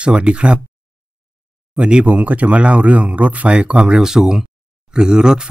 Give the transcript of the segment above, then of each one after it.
สวัสดีครับ วันนี้ผมก็จะมาเล่าเรื่องรถไฟความเร็วสูง หรือรถไฟ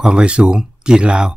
ความไวสูง จีนลาว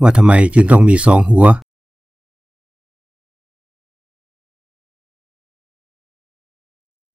ว่าทำไมจึงต้องมีสองหัว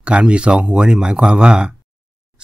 การมีสองหัวนี่หมายความว่า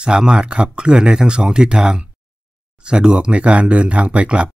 สามารถขับเคลื่อนได้ทั้งสองทิศทาง สะดวกในการเดินทางไปกลับ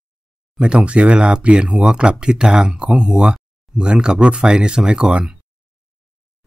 ไม่ต้องเสียเวลาเปลี่ยนหัวกลับทิศทางของหัว เหมือนกับรถไฟในสมัยก่อน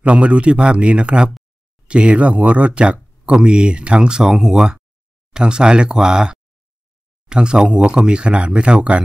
ลองมาดูที่ภาพนี้นะครับ จะเห็นว่าหัวรถจักรก็มีทั้งสองหัว ทั้งซ้ายและขวา ทั้งสองหัวก็มีขนาดไม่เท่ากัน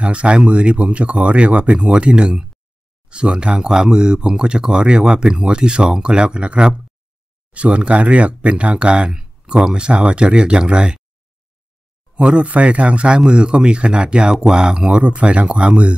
ทางซ้ายมือนี่ผมจะขอเรียกว่าเป็นหัวที่หนึ่งส่วนทางขวามือผมก็จะขอเรียกว่าเป็นหัวที่สองก็แล้วกันนะครับ ส่วนการเรียกเป็นทางการ ก็ไม่ทราบว่าจะเรียกอย่างไร หัวรถไฟทางซ้ายมือก็มีขนาดยาวกว่าหัวรถไฟทางขวามือ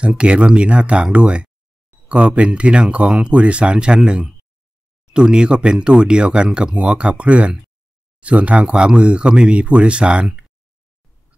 สังเกตว่ามีหน้าต่างด้วย ก็เป็นที่นั่งของผู้โดยสารชั้นหนึ่ง ตู้นี้ก็เป็นตู้เดียวกันกับหัวขับเคลื่อน ส่วนทางขวามือก็ไม่มีผู้โดยสาร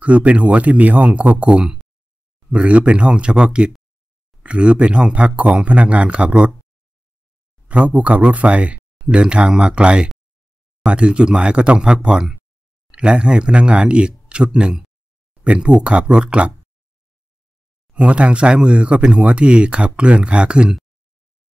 คือเป็นหัวที่มีห้องควบคุม หรือเป็นห้องเฉพาะกิจ หรือเป็นห้องพักของพนักงานขับรถ เพราะผู้ขับรถไฟเดินทางมาไกล มาถึงจุดหมายก็ต้องพักผ่อน และให้พนักงานอีกชุดหนึ่ง เป็นผู้ขับรถกลับ หัวทางซ้ายมือก็เป็นหัวที่ขับเคลื่อนขาขึ้น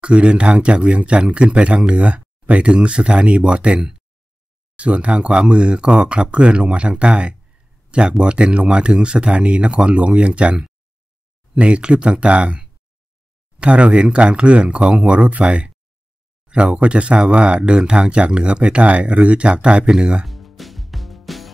คือเดินทางจากเวียงจันทร์ขึ้นไปทางเหนือไปถึงสถานีบ่อเต็น ส่วนทางขวามือก็ขับเคลื่อนลงมาทางใต้ จากบ่อเต็นลงมาถึงสถานีนครหลวงเวียงจันทร์ ในคลิปต่างๆ ถ้าเราเห็นการเคลื่อนของหัวรถไฟ เราก็จะทราบว่าเดินทางจากเหนือไปใต้หรือจากใต้ไปเหนือ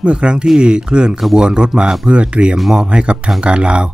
เมื่อครั้งที่เคลื่อนขบวนรถมาเพื่อเตรียมมอบให้กับทางการลาว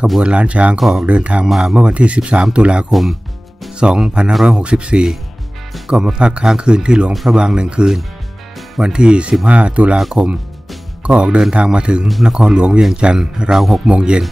ขบวนล้านช้างก็ออกเดินทางมาเมื่อวันที่ 13 ตุลาคม 2564 ก็มาพักค้างคืนที่หลวงพระบางหนึ่งคืน วันที่ 15 ตุลาคม ก็ออกเดินทางมาถึงนครหลวงเวียงจันทร์ราว6โมงเย็น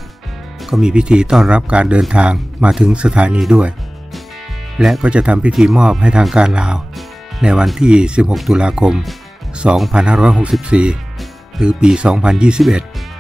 ก็มีพิธีต้อนรับการเดินทางมาถึงสถานีด้วย และก็จะทำพิธีมอบให้ทางการลาว ในวันที่ 16 ตุลาคม 2564 หรือปี 2021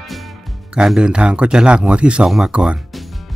การเดินทางก็จะลากหัวที่2มาก่อน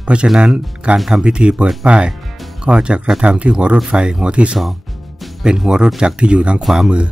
เพราะฉะนั้นการทำพิธีเปิดป้าย ก็จะกระทำที่หัวรถไฟหัวที่สองเป็นหัวรถจักรที่อยู่ทางขวามือ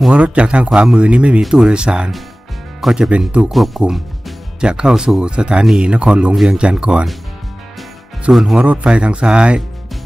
หัวรถจากทางขวามือนี้ไม่มีตู้โดยสาร ก็จะเป็นตู้ควบคุม จะเข้าสู่สถานีนครหลวงเวียงจันทร์ก่อน ส่วนหัวรถไฟทางซ้าย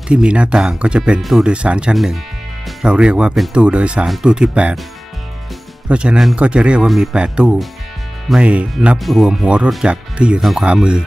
ที่มีหน้าต่างก็จะเป็นตู้โดยสารชั้นหนึ่ง เราเรียกว่าเป็นตู้โดยสารตู้ที่ 8 เพราะฉะนั้นก็จะเรียกว่ามี 8 ตู้ ไม่นับรวมหัวรถจักรที่อยู่ทางขวามือ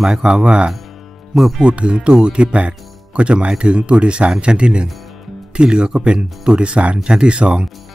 หมายความว่า เมื่อพูดถึงตู้ที่ 8 ก็จะหมายถึงตู้โดยสารชั้นที่ 1 ที่เหลือก็เป็นตู้โดยสารชั้นที่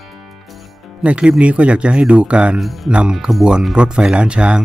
2 ในคลิปนี้ก็อยากจะให้ดูการนำขบวนรถไฟล้านช้าง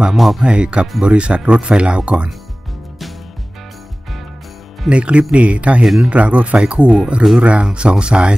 มามอบให้กับบริษัทรถไฟลาวก่อน ในคลิปนี้ถ้าเห็นรางรถไฟคู่หรือรางสองสาย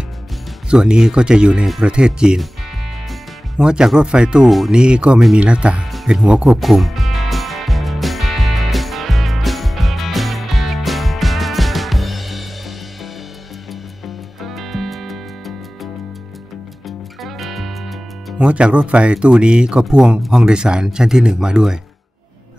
ส่วนนี้ก็จะอยู่ในประเทศจีน หัวจากรถไฟตู้นี้ก็ไม่มีหน้าต่างเป็นหัวควบคุม หัวจากรถไฟตู้นี้ก็พ่วงห้องโดยสารชั้นที่หนึ่งมาด้วย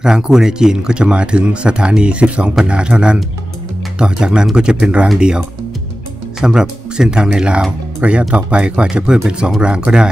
รางคู่ในจีนก็จะมาถึงสถานี 12 ปันนาเท่านั้น ต่อจากนั้นก็จะเป็นรางเดียวสำหรับเส้นทางในลาว ระยะต่อไปก็อาจจะเพิ่มเป็น2รางก็ได้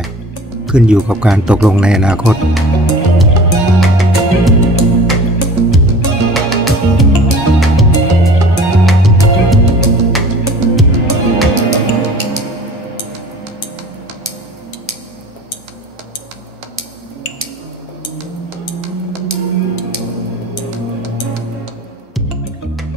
ขึ้นอยู่กับการตกลงในอนาคต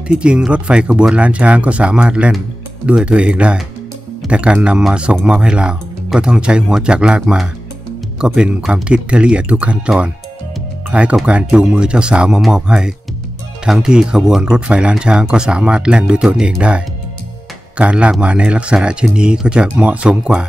ที่จริงรถไฟขบวนล้านช้างก็สามารถเล่นด้วยตัวเองได้ แต่การนำมาส่งมอบให้เราก็ต้องใช้หัวจักรลากมา ก็เป็นความคิดที่ละเอียดทุกขั้นตอน คล้ายกับการจูงมือเจ้าสาวมามอบให้ ทั้งที่ขบวนรถไฟล้านช้างก็สามารถแล่นด้วยตนเองได้ การลากมาในลักษณะเช่นนี้ก็จะเหมาะสมกว่า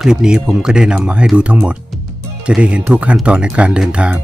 คลิปนี้ผมก็ได้นำมาให้ดูทั้งหมด จะได้เห็นทุกขั้นตอนในการเดินทาง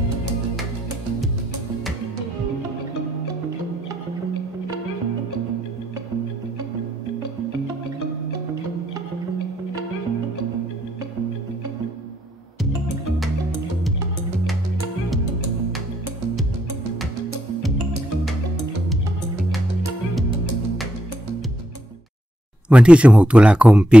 วันที่ 16 ตุลาคมปี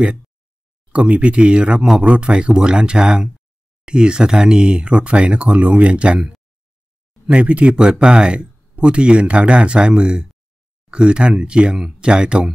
2021 ก็มีพิธีรับมอบรถไฟขบวนล้านช้าง ที่สถานีรถไฟนครหลวงเวียงจันทร์ ในพิธีเปิดป้ายผู้ที่ยืนทางด้านซ้ายมือ คือท่านเจียงจายตง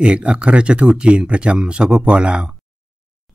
เอกอัครราชทูตจีนประจำสปปลาว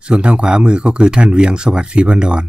ส่วนทางขวามือก็คือท่านเวียงสวัสดิ์ศรีบันดอน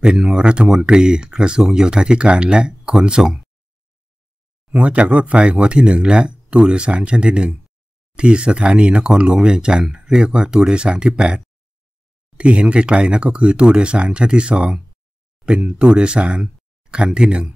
เป็นรัฐมนตรีกระทรวงโยธาธิการและขนส่ง หัวจากรถไฟหัวที่หนึ่งและตู้โดยสารชั้นที่หนึ่ง ที่สถานีนครหลวงเวียงจันทร์เรียกว่าตู้โดยสารที่ 8 ที่เห็นไกลๆนะก็คือตู้โดยสารชั้นที่สองเป็นตู้โดยสารคันที่หนึ่ง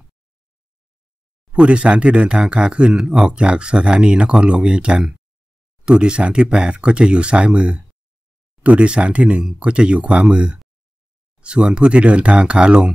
ผู้โดยสารที่เดินทางขาขึ้นออกจากสถานีนครหลวงเวียงจันทร์ตู้โดยสารที่ 8 ก็จะอยู่ซ้ายมือ ตู้โดยสารที่1ก็จะอยู่ขวามือ ส่วนผู้ที่เดินทางขาลง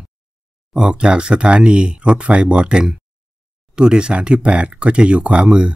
ออกจากสถานีรถไฟบอเต็นตู้โดยสารที่ 8 ก็จะอยู่ขวามือ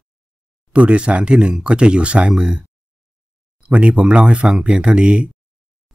ตู้โดยสารที่หนึ่งก็จะอยู่ซ้ายมือ วันนี้ผมเล่าให้ฟังเพียงเท่านี้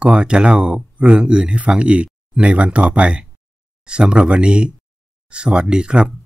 ก็จะเล่าเรื่องอื่นให้ฟังอีกในวันต่อไปสำหรับวันนี้ สวัสดีครับ